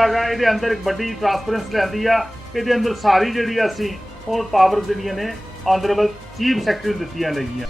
ਹੈਗਾ ਇਹਦੇ ਅੰਦਰ ਇੱਕ ਵੱਡੀ ਟਰਾਂਸਪੇਰੈਂਸ ਲੈਂਦੀ ਆ। ਇਹਦੇ ਅੰਦਰ ਸਾਰੀ ਜਿਹੜੀ ਅਸੀਂ ਹੁਣ ਪਾਵਰ ਜਿਹੜੀਆਂ ਨੇ ਆਨਰੇਬਲ ਚੀਫ ਸੈਕਟਰੀ ਦਿੱਤੀਆਂ ਗਈਆਂ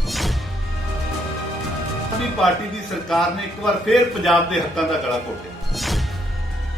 ਆਦਮੀ ਪਾਰਟੀ ਦੀ ਸਰਕਾਰ ਨੇ ਇੱਕ ਵਾਰ ਫੇਰ ਪੰਜਾਬ ਦੇ ਹੱਕਾਂ ਦਾ ਗਲਾ ਘੋਟਿਆ।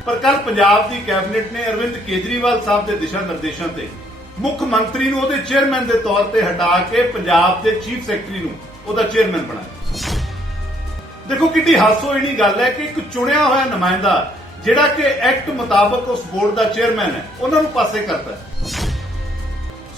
ਪਰ ਕੱਲ ਪੰਜਾਬ ਦੀ ਕੈਬਨਿਟ ਨੇ ਅਰਵਿੰਦ ਕੇਜਰੀਵਾਲ ਸਾਹਿਬ ਦੇ ਦਿਸ਼ਾ ਨਿਰਦੇਸ਼ਾਂ ਤੇ ਮੁੱਖ ਮੰਤਰੀ ਨੂੰ ਉਹਦੇ ਚੇਅਰਮੈਨ ਦੇ ਤੌਰ ਤੇ ਹਟਾ ਕੇ ਪੰਜਾਬ ਦੇ ਚੀਫ ਸੈਕਟਰੀ ਨੂੰ ਉਹਦਾ ਚੇਅਰਮੈਨ ਬਣਾਇਆ। ਦੇਖੋ ਕਿੰਨੀ ਹਾਸੋਹੀਣੀ ਗੱਲ ਹੈ ਕਿ ਇੱਕ ਚੁਣਿਆ ਹੋਇਆ ਨੁਮਾਇੰਦਾ ਜਿਹੜਾ ਕਿ ਐਕਟ ਮੁਤਾਬਕ ਉਸ ਬੋਰਡ ਦਾ ਚੇਅਰਮੈਨ ਹੈ, ਉਹਨਾਂ ਨੂੰ ਪਾਸੇ ਕਰਦਾ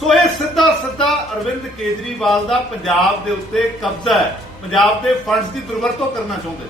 ਸੋ ਇਹ ਸਿੱਧਾ ਸਿੱਧਾ ਅਰਵਿੰਦ ਕੇਜਰੀਵਾਲ ਦਾ ਪੰਜਾਬ ਦੇ ਉੱਤੇ ਕਬਜ਼ਾ ਹੈ। ਪੰਜਾਬ ਦੇ ਫੰਡਸ ਦੀ ਦੁਰਵਰਤੋਂ ਕਰਨਾ ਚਾਹੁੰਦੇ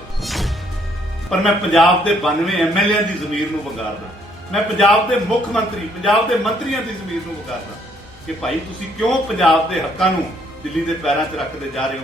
ਪਰ ਮੈਂ ਪੰਜਾਬ ਦੇ 92 ਐਮਐਲਏਆਂ ਦੀ ਜ਼ਮੀਰ ਨੂੰ ਵੰਗਾਰਦਾ। ਮੈਂ ਪੰਜਾਬ ਦੇ ਮੁੱਖ ਮੰਤਰੀ, ਪੰਜਾਬ ਦੇ ਮੰਤਰੀਆਂ ਦੀ ਜ਼ਮੀਰ ਨੂੰ ਵੰਗਾਰਦਾ। ਕਿ ਭਾਈ, ਤੁਸੀਂ ਕਿਉਂ ਪੰਜਾਬ ਦੇ ਹੱਕਾਂ ਨੂੰ ਦਿੱਲੀ ਦੇ ਪੈਰਾਂ 'ਚ ਰੱਖਦੇ ਜਾ ਰਹੇ ਹੋ?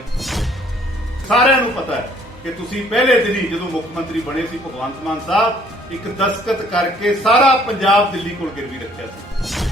ਸਾਰਿਆਂ ਨੂੰ ਪਤਾ ਹੈ ਕਿ ਤੁਸੀਂ ਪਹਿਲੇ ਦਿਨ ਹੀ ਜਦੋਂ ਮੁੱਖ ਮੰਤਰੀ ਬਣੇ ਸੀ, ਭਗਵੰਤ ਮਾਨ ਸਾਹਿਬ ਇੱਕ ਦਸਤਖਤ ਕਰਕੇ ਸਾਰਾ ਪੰਜਾਬ ਦਿੱਲੀ ਕੋਲ ਗਿਰਵੀ ਰੱਖਿਆ ਸੀ।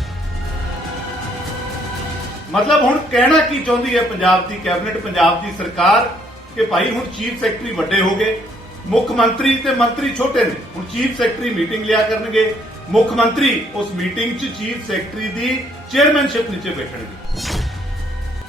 ਮਤਲਬ ਹੁਣ ਕਹਿਣਾ ਕੀ ਚਾਹੁੰਦੀ ਹੈ ਪੰਜਾਬ ਦੀ ਕੈਬਨਿਟ? ਪੰਜਾਬ ਦੀ ਸਰਕਾਰ ਕਿ ਭਾਈ ਹੁਣ ਚੀਫ ਸੈਕਟਰੀ ਵੱਡੇ ਹੋ ਗਏ, ਮੁੱਖ ਮੰਤਰੀ ਤੇ ਮੰਤਰੀ ਛੋਟੇ ਨੇ। ਹੁਣ ਚੀਫ ਸੈਕਟਰੀ ਮੀਟਿੰਗ ਲਿਆ ਕਰਨਗੇ, ਮੁੱਖ ਮੰਤਰੀ ਉਸ ਮੀਟਿੰਗ 'ਚ ਚੀਫ ਸੈਕਟਰੀ ਦੀ ਚੇਅਰਮੈਨਸ਼ਿਪ ਨੀਚੇ ਬੈਠਣਗੇ।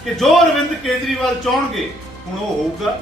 ਕਿ ਜੋ ਅਰਵਿੰਦ ਕੇਜਰੀਵਾਲ ਚਾਹਣਗੇ, ਹੁਣ ਉਹ ਹੋਊਗਾ।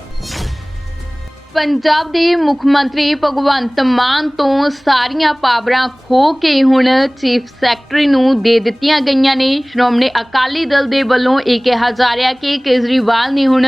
ਪੰਜਾਬ ਦੇ ਮੁੱਖ ਮੰਤਰੀ ਭਗਵੰਤ ਮਾਨ ਤੋਂ ਸਾਰੀਆਂ ਪਾਵਰਾਂ ਖੋ ਕੇ ਹੁਣ ਚੀਫ ਸੈਕਟਰੀ ਨੂੰ ਦੇ ਦਿੱਤੀਆਂ ਗਈਆਂ ਨੇ। ਸ਼੍ਰੋਮਣੀ ਅਕਾਲੀ ਦਲ ਦੇ ਵੱਲੋਂ ਇਹ ਕਿਹਾ ਜਾ ਰਿਹਾ ਕਿ ਕੇਜਰੀਵਾਲ ਨੇ ਹੁਣ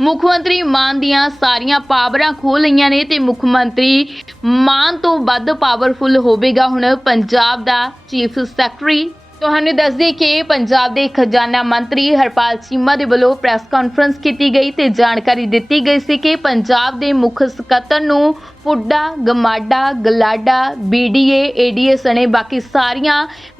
ਮੁੱਖ ਮੰਤਰੀ ਮਾਨ ਦੀਆਂ ਸਾਰੀਆਂ ਪਾਵਰਾਂ ਖੋ ਲਈਆਂ ਨੇ ਤੇ ਮੁੱਖ ਮੰਤਰੀ ਮਾਨ ਤੋਂ ਵੱਧ ਪਾਵਰਫੁਲ ਹੋਵੇਗਾ ਹੁਣ ਪੰਜਾਬ ਦਾ ਚੀਫ ਸੈਕਟਰੀ। ਤੁਹਾਨੂੰ ਦੱਸ ਦਈਏ ਕਿ ਪੰਜਾਬ ਦੇ ਖਜ਼ਾਨਾ ਮੰਤਰੀ ਹਰਪਾਲ ਚੀਮਾ ਦੇ ਵੱਲੋਂ ਪ੍ਰੈਸ ਕਾਨਫਰੰਸ ਕੀਤੀ ਗਈ ਤੇ ਜਾਣਕਾਰੀ ਦਿੱਤੀ ਗਈ ਸੀ ਕਿ ਪੰਜਾਬ ਦੇ ਮੁੱਖ ਸਕੱਤਰ ਨੂੰ ਪੁੱਡਾ ਗਮਾਡਾ, ਗਲਾਡਾ ਬੀਡੀਏ ਏਡੀਐਸ ਸਣੇ ਬਾਕੀ ਸਾਰੀਆਂ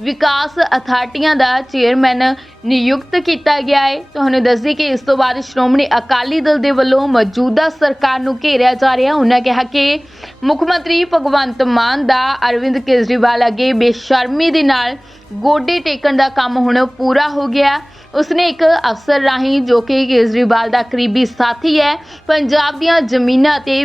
ਵਿਕਾਸ ਅਥਾਰਟੀਆਂ ਦਾ ਚੇਅਰਮੈਨ ਨਿਯੁਕਤ ਕੀਤਾ ਗਿਆ ਹੈ। ਤੁਹਾਨੂੰ ਦੱਸ ਦਈਏ ਕਿ ਇਸ ਤੋਂ ਬਾਅਦ ਸ਼੍ਰੋਮਣੀ ਅਕਾਲੀ ਦਲ ਦੇ ਵੱਲੋਂ ਮੌਜੂਦਾ ਸਰਕਾਰ ਨੂੰ ਘੇਰਿਆ ਜਾ ਰਿਹਾ। ਉਹਨਾਂ ਕਿਹਾ ਕਿ ਮੁੱਖ ਮੰਤਰੀ ਭਗਵੰਤ ਮਾਨ ਦਾ ਅਰਵਿੰਦ ਕੇਜਰੀਵਾਲ ਅੱਗੇ ਬੇਸ਼ਰਮੀ ਦੇ ਨਾਲ ਗੋਡੇ ਟੇਕਣ ਦਾ ਕੰਮ ਹੁਣ ਪੂਰਾ ਹੋ ਗਿਆ। ਉਸਨੇ ਇੱਕ ਅਫਸਰ ਰਾਹੀਂ ਜੋ ਕਿ ਕੇਜਰੀਵਾਲ ਦਾ ਕਰੀਬੀ ਸਾਥੀ ਹੈ, ਪੰਜਾਬ ਦੀਆਂ ਜ਼ਮੀਨਾਂ ਤੇ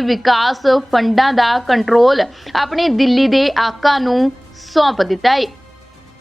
ਵਿਕਾਸ ਫੰਡ ਦਾ ਕੰਟਰੋਲ ਆਪਣੇ ਦਿੱਲੀ ਦੇ ਆਕਾ ਨੂੰ ਸੌਂਪ ਦਿੱਤਾ ਹੈ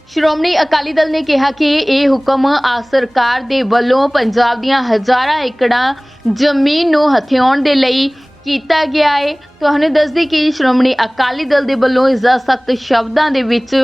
ਸ਼੍ਰੋਮਣੀ ਅਕਾਲੀ ਦਲ ਨੇ ਕਿਹਾ ਕਿ ਇਹ ਹੁਕਮ ਆ ਸਰਕਾਰ ਦੇ ਵੱਲੋਂ ਪੰਜਾਬ ਦੀਆਂ ਹਜ਼ਾਰਾਂ ਏਕੜਾਂ ਜ਼ਮੀਨ ਨੂੰ ਹਥਿਆਉਣ ਦੇ ਲਈ ਕੀਤਾ ਗਿਆ ਹੈ ਤੁਹਾਨੂੰ ਦੱਸਦੀ ਕਿ ਸ਼੍ਰੋਮਣੀ ਅਕਾਲੀ ਦਲ ਦੇ ਵੱਲੋਂ ਇਸ ਦਾ ਸਖਤ ਸ਼ਬਦਾਂ ਦੇ ਵਿੱਚ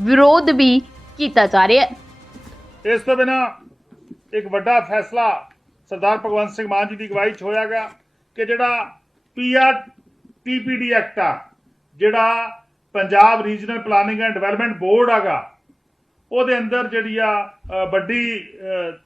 ਵਿਰੋਧ ਵੀ ਕੀਤਾ ਜਾ ਰਿਹਾ ਹੈ। ਇਸ ਤੋਂ ਬਿਨਾ ਇੱਕ ਵੱਡਾ ਫੈਸਲਾ ਸਰਦਾਰ ਭਗਵੰਤ ਸਿੰਘ ਮਾਨ ਜੀ ਦੀ ਅਗਵਾਈ 'ਚ ਹੋਇਆ ਗਿਆ ਕਿ ਜਿਹੜਾ ਪੀਆਰ ਟੀਪੀਡੀ ਐਕਟ ਆ, ਜਿਹੜਾ Punjab regional planning and development board ਹੈਗਾ, ਉਹਦੇ ਅੰਦਰ ਜਿਹੜੀ ਆ ਵੱਡੀ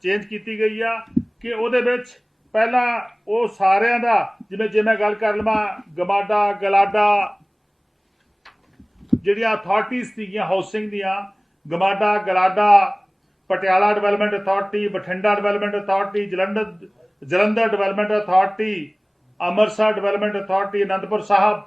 ਚੇਂਜ ਕੀਤੀ ਗਈ ਆ ਕਿ ਉਹਦੇ ਵਿੱਚ ਪਹਿਲਾਂ ਉਹ ਸਾਰਿਆਂ ਦਾ, ਜਿਵੇਂ, ਜੇ ਮੈਂ ਗੱਲ ਕਰ ਲਵਾਂ, ਗਮਾਡਾ, ਗਲਾਡਾ ਜਿਹੜੀਆਂ ਅਥਾਰਟੀਆਂ ਸੀਗੀਆਂ ਹਾਊਸਿੰਗ ਦੀਆਂ, GMADA, GLADA, Patiala development authority Bathinda development authority Jalandhar Jalandhar development authority Amritsar development authority, Anandpur Sahib,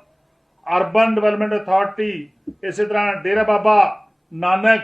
urban development authority, ਇਸੇ ਤਰ੍ਹਾਂ Dera Baba Nanak,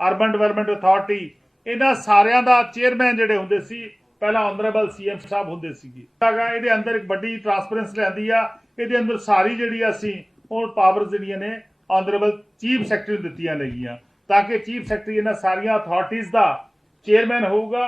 urban development authority, ਇਹਨਾਂ ਸਾਰਿਆਂ ਦਾ ਚੇਅਰਮੈਨ ਜਿਹੜੇ ਹੁੰਦੇ ਸੀ, ਪਹਿਲਾਂ ਆਨਰੇਬਲ ਸੀਐਮ ਸਾਹਿਬ ਹੁੰਦੇ ਸੀਗੇ। ਹੈਗਾ, ਇਹਦੇ ਅੰਦਰ ਇੱਕ ਵੱਡੀ ਟਰਾਂਸਪੇਰੈਂਸ ਲੈਂਦੀ ਆ, ਇਹਦੇ ਅੰਦਰ ਸਾਰੀ ਜਿਹੜੀ ਅਸੀਂ ਹੁਣ ਪਾਵਰ ਜਿਹੜੀਆਂ ਨੇ ਆਨਰੇਬਲ ਚੀਫ ਸੈਕਟਰੀ ਦਿੱਤੀਆਂ ਗਈਆਂ ਤਾਂ ਕਿ ਚੀਫ ਸੈਕਟਰੀ ਇਹਨਾਂ ਸਾਰੀਆਂ ਅਥਾਰਟੀਆਂ ਦਾ ਚੇਅਰਮੈਨ ਹੋਊਗਾ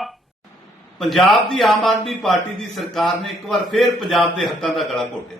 ਪੰਜਾਬ ਦੀ ਆਮ ਆਦਮੀ ਪਾਰਟੀ ਦੀ ਸਰਕਾਰ ਨੇ ਇੱਕ ਵਾਰ ਫੇਰ ਪੰਜਾਬ ਦੇ ਹੱਕਾਂ ਦਾ ਗਲਾ ਘੋਟਿਆ।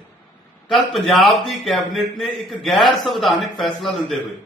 ਕੱਲ ਪੰਜਾਬ ਦੀ ਕੈਬਨਿਟ ਨੇ ਇੱਕ ਗੈਰ ਸੰਵਿਧਾਨਿਕ ਫੈਸਲਾ ਲੈਂਦੇ ਹੋਏ,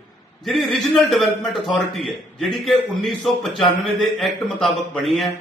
ਜਿਹੜੀ ਰੀਜਨਲ ਡਿਵੈਲਪਮੈਂਟ ਅਥਾਰਟੀ ਹੈ, ਜਿਹੜੀ ਕਿ 1995 ਦੇ ਐਕਟ ਮੁਤਾਬਕ ਬਣੀ ਹੈ,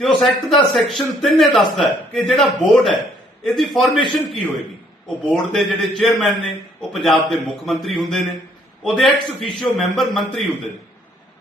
ਤੇ ਉਸ ਐਕਟ ਦਾ ਸੈਕਸ਼ਨ 3 ਨੇ ਦੱਸਦਾ ਹੈ ਕਿ ਜਿਹੜਾ ਬੋਰਡ ਹੈ, ਇਹਦੀ ਫਾਰਮੇਸ਼ਨ ਕੀ ਹੋਏਗੀ? ਉਹ ਬੋਰਡ ਦੇ ਜਿਹੜੇ ਚੇਅਰਮੈਨ ਨੇ, ਉਹ ਪੰਜਾਬ ਦੇ ਮੁੱਖ ਮੰਤਰੀ ਹੁੰਦੇ ਨੇ, ਉਹਦੇ ਐਕਸ ਅਫੀਸ਼ੀਓ ਮੈਂਬਰ ਮੰਤਰੀ ਹੁੰਦੇ ਨੇ।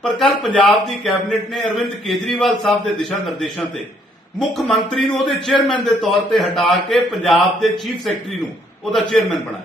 ਪਰ ਕੱਲ ਪੰਜਾਬ ਦੀ ਕੈਬਨਿਟ ਨੇ ਅਰਵਿੰਦ ਕੇਜਰੀਵਾਲ ਸਾਹਿਬ ਦੇ ਦਿਸ਼ਾ ਨਿਰਦੇਸ਼ਾਂ ਤੇ ਮੁੱਖ ਮੰਤਰੀ ਨੂੰ ਉਹਦੇ ਚੇਅਰਮੈਨ ਦੇ ਤੌਰ ਤੇ ਹਟਾ ਕੇ ਪੰਜਾਬ ਦੇ ਚੀਫ ਸੈਕਟਰੀ ਨੂੰ ਉਹਦਾ ਚੇਅਰਮੈਨ ਬਣਾਇਆ।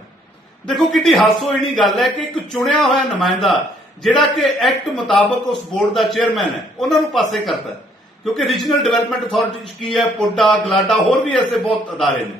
ਦੇਖੋ ਕਿੰਨੀ ਹਾਸੋਹੀਣੀ ਗੱਲ ਹੈ ਕਿ ਇੱਕ ਚੁਣਿਆ ਹੋਇਆ ਨੁਮਾਇੰਦਾ ਜਿਹੜਾ ਕਿ ਐਕਟ ਮੁਤਾਬਕ ਉਸ ਬੋਰਡ ਦਾ ਚੇਅਰਮੈਨ ਹੈ, ਉਹਨਾਂ ਨੂੰ ਪਾਸੇ ਕਰਦਾ ਹੈ। ਕਿਉਂਕਿ ਰੀਜਨਲ ਡਿਵੈਲਪਮੈਂਟ ਅਥਾਰਟੀ ਚ ਕੀ ਹੈ, ਪੁੱਡਾ, ਗਲਾਡਾ, ਹੋਰ ਵੀ ਐਸੇ ਬਹੁਤ ਅਦਾਰੇ ਨੇ।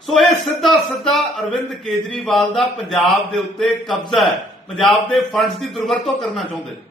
ਸੋ ਇਹ ਸਿੱਧਾ ਸਿੱਧਾ ਅਰਵਿੰਦ ਕੇਜਰੀਵਾਲ ਦਾ ਪੰਜਾਬ ਦੇ ਉੱਤੇ ਕਬਜ਼ਾ ਹੈ, ਪੰਜਾਬ ਦੇ ਫੰਡਸ ਦੀ ਦੁਰਵਰਤੋਂ ਕਰਨਾ ਚਾਹੁੰਦੇ ਨੇ।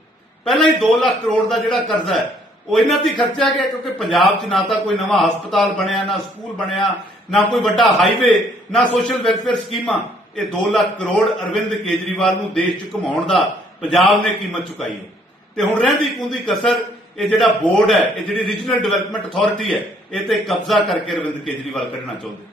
ਪਹਿਲਾਂ ਹੀ 2 ਲੱਖ ਕਰੋੜ ਦਾ ਜਿਹੜਾ ਕਰਜ਼ਾ ਹੈ, ਉਹ ਇਹਨਾਂ ਤੇ ਖਰਚਿਆ ਗਿਆ, ਕਿਉਂਕਿ ਪੰਜਾਬ 'ਚ ਨਾ ਤਾਂ ਕੋਈ ਨਵਾਂ ਹਸਪਤਾਲ ਬਣਿਆ, ਨਾ ਸਕੂਲ ਬਣਿਆ, ਨਾ ਕੋਈ ਵੱਡਾ ਹਾਈਵੇ ਨਾ ਸੋਸ਼ਲ ਵੈਲਫੇਅਰ ਸਕੀਮਾਂ। ਇਹ 2 ਲੱਖ ਕਰੋੜ ਅਰਵਿੰਦ ਕੇਜਰੀਵਾਲ ਨੂੰ ਦੇਸ਼ 'ਚ ਘੁਮਾਉਣ ਦਾ ਪੰਜਾਬ ਨੇ ਕੀਮਤ ਚੁਕਾਈ ਹੈ। ਤੇ ਹੁਣ ਰਹਿੰਦੀ ਕੁੰਦੀ ਕਸਰ, ਇਹ ਜਿਹੜਾ ਬੋਰਡ ਹੈ, ਇਹ ਜਿਹੜੀ ਰੀਜਨਲ ਡਿਵੈਲਪਮੈਂਟ ਅਥਾਰਟੀ ਹੈ, ਇਹ ਤੇ ਕਬਜ਼ਾ ਕਰਕੇ ਅਰਵਿੰਦ ਕੇਜਰੀਵਾਲ ਕੱਢਣਾ ਚਾਹੁੰਦੇ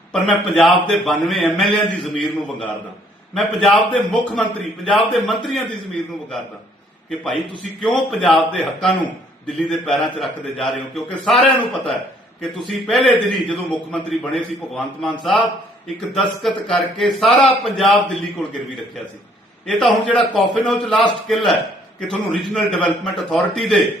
ਪਰ ਮੈਂ ਪੰਜਾਬ ਦੇ 92 ਐਮਐਲਏਆਂ ਦੀ ਜ਼ਮੀਰ ਨੂੰ ਵੰਗਾਰਦਾ। ਮੈਂ ਪੰਜਾਬ ਦੇ ਮੁੱਖ ਮੰਤਰੀ, ਪੰਜਾਬ ਦੇ ਮੰਤਰੀਆਂ ਦੀ ਜ਼ਮੀਰ ਨੂੰ ਵੰਗਾਰਦਾ। ਕਿ ਭਾਈ ਤੁਸੀਂ ਕਿਉਂ ਪੰਜਾਬ ਦੇ ਹੱਕਾਂ ਨੂੰ ਦਿੱਲੀ ਦੇ ਪੈਰਾਂ 'ਚ ਰੱਖਦੇ ਜਾ ਰਹੇ ਹੋ? ਕਿਉਂਕਿ ਸਾਰਿਆਂ ਨੂੰ ਪਤਾ ਹੈ ਕਿ ਤੁਸੀਂ ਪਹਿਲੇ ਦਿਨ ਹੀ ਜਦੋਂ ਮੁੱਖ ਮੰਤਰੀ ਬਣੇ ਸੀ ਭਗਵੰਤ ਮਾਨ ਸਾਹਿਬ, ਇੱਕ ਦਸਕਤ ਕਰਕੇ ਸਾਰਾ ਪੰਜਾਬ ਦਿੱਲੀ ਕੋਲ ਗਿਰਵੀ ਰੱਖਿਆ ਸੀ। ਇਹ ਤਾਂ ਹੁਣ ਜਿਹੜਾ ਕਾਫਿਨ ਉਹ ਲਾਸਟ ਕਿਲ ਹੈ ਕਿ ਤੁਹਾਨੂੰ ਰੀਜਨਲ ਡਿਵੈਲਪਮੈਂਟ ਅਥਾਰਟੀ ਦੇ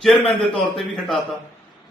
ਚੇਅਰਮੈਨ ਦੇ ਤੌਰ ਤੇ ਵੀ ਹਟਾਤਾ।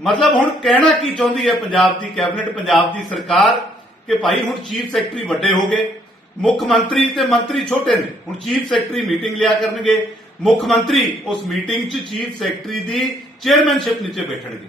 ਮਤਲਬ ਹੁਣ ਕਹਿਣਾ ਕੀ ਚਾਹੁੰਦੀ ਹੈ ਪੰਜਾਬ ਦੀ ਕੈਬਨਿਟ ਪੰਜਾਬ ਦੀ ਸਰਕਾਰ ਕਿ ਭਾਈ ਹੁਣ ਚੀਫ ਸੈਕਟਰੀ ਵੱਡੇ ਹੋ ਗਏ, ਮੁੱਖ ਮੰਤਰੀ ਤੇ ਮੰਤਰੀ ਛੋਟੇ ਨੇ, ਹੁਣ ਚੀਫ ਸੈਕਟਰੀ ਮੀਟਿੰਗ ਲਿਆ ਕਰਨਗੇ ਮੁੱਖ ਮੰਤਰੀ ਉਸ ਮੀਟਿੰਗ 'ਚ ਚੀਫ ਸੈਕਟਰੀ ਦੀ ਚੇਅਰਮੈਨਸ਼ਿਪ ਨੀਚੇ ਬੈਠਣਗੇ।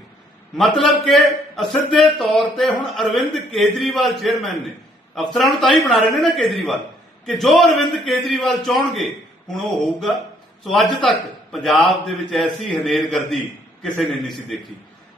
ਮਤਲਬ ਕਿ ਅਸਿੱਧੇ ਤੌਰ ਤੇ ਹੁਣ ਅਰਵਿੰਦ ਕੇਜਰੀਵਾਲ ਚੇਅਰਮੈਨ ਨੇ। ਅਫਸਰਾਂ ਨੂੰ ਤਾਂ ਹੀ ਬਣਾ ਰਹੇ ਨੇ ਨਾ ਕੇਜਰੀਵਾਲ, ਕਿ ਜੋ ਅਰਵਿੰਦ ਕੇਜਰੀਵਾਲ ਚਾਹਣਗੇ, ਹੁਣ ਉਹ ਹੋਊਗਾ। ਸੋ ਅੱਜ ਤੱਕ ਪੰਜਾਬ ਦੇ ਵਿੱਚ ਐਸੀ ਹਨੇਰਗਰਦੀ ਕਿਸੇ ਨੇ ਨਹੀਂ ਸੀ ਦੇਖੀ।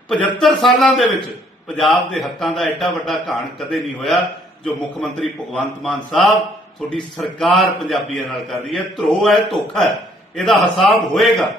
75 ਸਾਲਾਂ ਦੇ ਵਿੱਚ ਪੰਜਾਬ ਦੇ ਹੱਕਾਂ ਦਾ ਐਡਾ ਵੱਡਾ ਘਾਣ ਕਦੇ ਨਹੀਂ ਹੋਇਆ, ਜੋ ਮੁੱਖ ਮੰਤਰੀ ਭਗਵੰਤ ਮਾਨ ਸਾਹਿਬ ਤੁਹਾਡੀ ਸਰਕਾਰ ਪੰਜਾਬੀਆਂ ਨਾਲ ਕਰ ਰਹੀ ਹੈ। ਧਰੋ ਹੈ, ਧੋਖਾ ਹੈ। ਇਹਦਾ ਹਿਸਾਬ ਹੋਏਗਾ।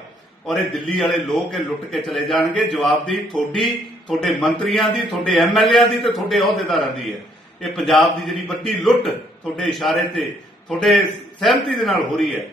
ਔਰ ਇਹ ਦਿੱਲੀ ਵਾਲੇ ਲੋਕ ਇਹ ਲੁੱਟ ਕੇ ਚਲੇ ਜਾਣਗੇ। ਜਵਾਬਦੀ ਤੁਹਾਡੀ ਤੁਹਾਡੇ ਮੰਤਰੀਆਂ ਦੀ ਤੁਹਾਡੇ ਐਮਐਲਏਆਂ ਦੀ ਤੇ ਤੁਹਾਡੇ ਅਹੁਦੇਦਾਰਾਂ ਦੀ ਹੈ। ਇਹ ਪੰਜਾਬ ਦੀ ਜਿਹੜੀ ਵੱਡੀ ਲੁੱਟ ਤੁਹਾਡੇ ਇਸ਼ਾਰੇ ਤੇ ਤੁਹਾਡੇ ਸਹਿਮਤੀ ਦੇ ਨਾਲ ਹੋ ਰਹੀ ਹੈ,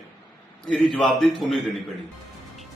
ਇਹਦੀ ਜਵਾਬਦੀ ਤੁਹਾਨੂੰ ਹੀ ਦੇਣੀ ਪੈਣੀ।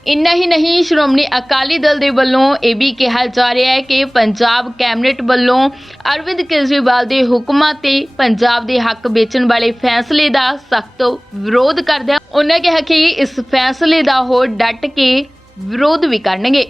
ਇੰਨਾ ਹੀ ਨਹੀਂ, ਸ਼੍ਰੋਮਣੀ ਅਕਾਲੀ ਦਲ ਦੇ ਵੱਲੋਂ ਇਹ ਵੀ ਕਿਹਾ ਜਾ ਰਿਹਾ ਹੈ ਕਿ ਪੰਜਾਬ ਕੈਬਨਿਟ ਵੱਲੋਂ ਅਰਵਿੰਦ ਕੇਜਰੀਵਾਲ ਦੇ ਹੁਕਮਾਂ ਤੇ ਪੰਜਾਬ ਦੇ ਹੱਕ ਵੇਚਣ ਵਾਲੇ ਫੈਸਲੇ ਦਾ ਸਖਤ ਵਿਰੋਧ ਕਰਦਿਆਂ ਉਹਨਾਂ ਕਿਹਾ ਕਿ ਇਸ ਫੈਸਲੇ ਦਾ ਉਹ ਡਟ ਕੇ ਵਿਰੋਧ ਵੀ ਕਰਨਗੇ।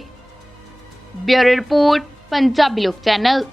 ਬਿਊਰੋ ਰਿਪੋਰਟ, ਪੰਜਾਬੀ ਲੋਕ ਚੈਨਲ।